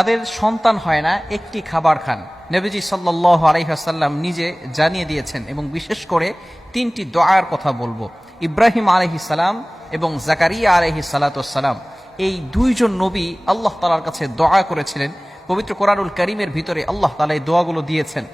তাদের সন্তান হয় না, একটি খাবার খান। নবীজি সাল্লাহ আলহাসাল্লাম নিজে জানিয়ে দিয়েছেন এবং বিশেষ করে তিনটি দোয়ার কথা বলব। ইব্রাহিম আলহিসাল্লাম এবং জাকারিয়া আলহি সালাতাম এই দুইজন নবী আল্লাহ তালার কাছে দোয়া করেছিলেন। পবিত্র কোরআনুল করিমের ভিতরে আল্লাহ তালা এই দোয়াগুলো দিয়েছেন।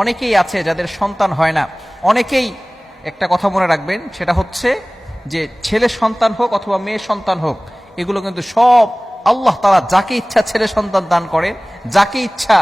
অনেকেই আছে যাদের সন্তান হয় না। অনেকেই একটা কথা মনে রাখবেন, সেটা হচ্ছে যে ছেলে সন্তান হোক অথবা মেয়ে সন্তান হোক, এগুলো কিন্তু সব আল্লাহ তারা যাকে ইচ্ছা ছেলে সন্তান দান করেন, যাকে ইচ্ছা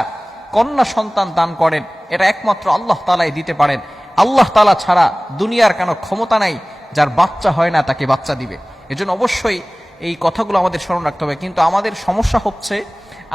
কন্যা সন্তান দান করেন, এটা একমাত্র আল্লাহ তালাই দিতে পারেন। আল্লাহ তালা ছাড়া দুনিয়ার কেন ক্ষমতা নাই, যার বাচ্চা হয় না তাকে বাচ্চা দিবে। এজন্য অবশ্যই এই কথাগুলো আমাদের স্মরণ রাখতে হবে। কিন্তু আমাদের সমস্যা হচ্ছে,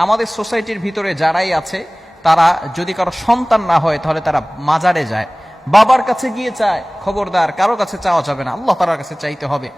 আমাদের সোসাইটির ভিতরে যারাই আছে, তারা যদি কারও সন্তান না হয়, তাহলে তারা মাজারে যায়। বাবার কাছে গিয়ে চায়, খবরদার, কারও কাছে চাওয়া যাবে না। আল্লাহ তালার কাছে চাইতে হবে।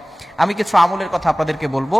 আমি কিছু আমলের কথা আপনাদেরকে বলব।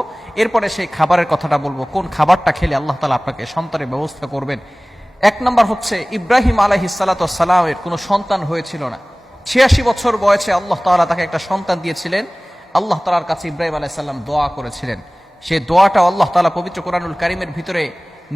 এরপরে সেই খাবারের কথাটা বলব। কোন খাবারটা খেলে আল্লাহ তালা আপনাকে সন্তানের ব্যবস্থা করবেন। এক নম্বর হচ্ছে, ইব্রাহিম আলহি সালাতামের কোনো সন্তান হয়েছিল না। ছিয়াশি বছর বয়সে আল্লাহ তালা তাকে একটা সন্তান দিয়েছিলেন। আল্লাহ তালার কাছে ইব্রাহিম আলাইসাল্লাম দোয়া করেছিলেন। সেই দোয়াটা আল্লাহ তালা পবিত্র কোরআনুল কারিমের ভিতরে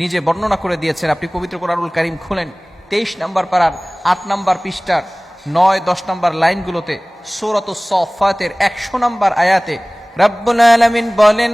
নিজে বর্ণনা করে দিয়েছেন। আপনি পবিত্র কোরআনুল কারিম খুলেন, তেইশ নম্বর পাড়ার আট নম্বর পৃষ্ঠার নয়, দশ নম্বর লাইনগুলোতে সৌরত সফাতের একশো নম্বর আয়াতে রব্বুল আলমিন বলেন,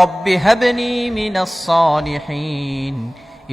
রব্বি হাবেনি মিনাসলিহীন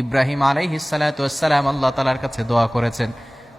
ইব্রাহিম আলাইহিস সালাম আল্লাহ তালার কাছে দোয়া করেছেন,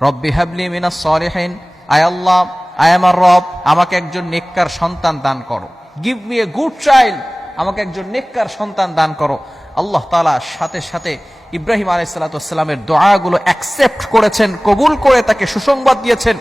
রব্বি হাবলি মিনাস সলিহীন। আয় আল্লাহ, আয় আমার রব, আমাকে একজন নেককার সন্তান দান করো। Give me a good child আমাকে একজন নেককার সন্তান দান করো। আল্লাহ তালা সাথে সাথে ইব্রাহিম আলাইসাল্লামের দোয়াগুলো অ্যাকসেপ্ট করেছেন, কবুল করে তাকে সুসংবাদ দিয়েছেন।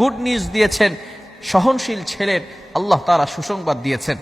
গুড নিউজ দিয়েছেন। সহনশীল ছেলের আল্লাহ তালা সুসংবাদ দিয়েছেন।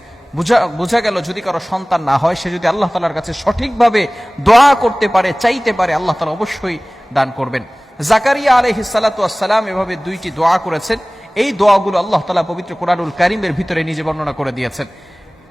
বুঝা গেল যদি কারও সন্তান না হয়, সে যদি আল্লাহ তালার কাছে সঠিকভাবে দোয়া করতে পারে, চাইতে পারে, আল্লাহ তালা অবশ্যই দান করবেন। জাকারিয়া আলহ সালাতাম এভাবে দুইটি দোয়া করেছেন। এই দোয়াগুলো আল্লাহ তালা পবিত্র কোরআনুল কারিমের ভিতরে নিজে বর্ণনা করে দিয়েছেন।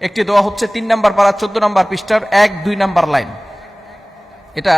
একটি দোয়া হচ্ছে তিন নাম্বার পারা, চোদ্দ নম্বর পৃষ্ঠার এক, দুই নম্বর লাইন। এটা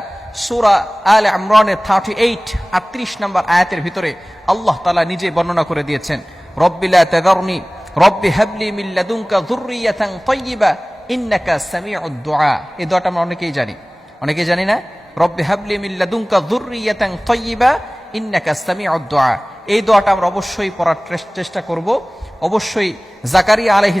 সুরা আল আমরানের থার্টি এইট আটত্রিশ নম্বর আয়াতের ভিতরে আল্লাহ তালা নিজে বর্ণনা করে দিয়েছেন। রব্বিলা তেদারনি রব্বি হাবলি মিল্লাদুনকা যুররিয়াতান তাইয়্যিবা ইন্নাকা সামিউদ দুআ। এই দোয়াটা আমরা অনেকেই জানি। অনেকেই জানি না? রব্বি হাবলি মিল্লাদুনকা যুররিয়াতান তাইয়্যিবা ইন্নাকা সামিউদ দুআ। এই দোয়াটা আমরা অবশ্যই পড়ার চেষ্টা করব। অবশ্যই জাকারিয়া আলহি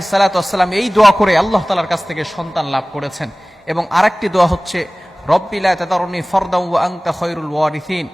সালাতাম এই দোয়া করে আল্লাহ তালার কাছ থেকে সন্তান লাভ করেছেন। এবং আরেকটি দোয়া হচ্ছে রব্বিলা তাদারনি ফরদাউ আংতা খৈরুল ওয়ারিথিন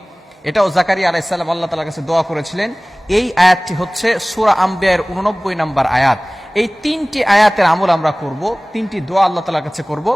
এটাও জাকারি আলাইসাল্লাম আল্লাহ তালার কাছে দোয়া করেছিলেন। এই আয়াতটি হচ্ছে সুরা আম্বিয়ার উননব্বই নম্বর আয়াত। এই তিনটি আয়াতের আমল আমরা করব, তিনটি দোয়া আল্লাহ তালার কাছে করব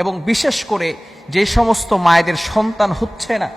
এবং বিশেষ করে যে সমস্ত মায়েদের সন্তান হচ্ছে না,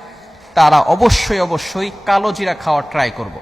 তারা অবশ্যই অবশ্যই কালো জিরা খাওয়ার ট্রাই করব।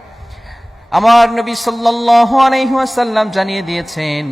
আমার নবী সাল্লাম জানিয়ে দিয়েছেন,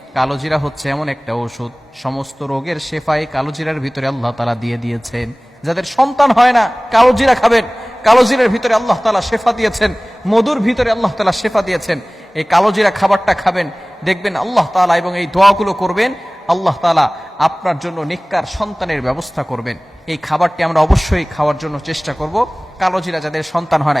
কালো জিরা হচ্ছে এমন একটা ওষুধ, সমস্ত রোগের শেফাই কালো জিরার ভিতরে আল্লাহ তালা দিয়ে দিয়েছেন। যাদের সন্তান হয় না, কালো জিরা খাবেন। কালো জিরার ভিতরে আল্লাহ তালা শেফা দিয়েছেন, মধুর ভিতরে আল্লাহ তালা শেফা দিয়েছেন। এই কালো জিরা খাবারটা খাবেন, দেখবেন আল্লাহ তালা এবং এই দোয়াগুলো করবেন, আল্লাহ তালা আপনার জন্য নিকার সন্তানের ব্যবস্থা করবেন। এই খাবারটি আমরা অবশ্যই খাওয়ার জন্য চেষ্টা করব। কালোজিরা যাদের সন্তান হয় না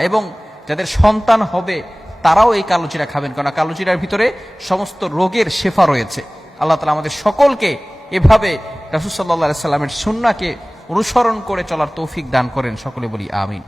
এবং যাদের সন্তান হবে, তারাও এই কালোজিরা খাবেন। কারণ কালোজিরার ভিতরে সমস্ত রোগের শেফা রয়েছে। আল্লাহ তালা আমাদের সকলকে এভাবে রাসুসাল্লাহ সাল্লামের সুন্নাকে অনুসরণ করে চলার তৌফিক দান করেন। সকলে বলি আমিন।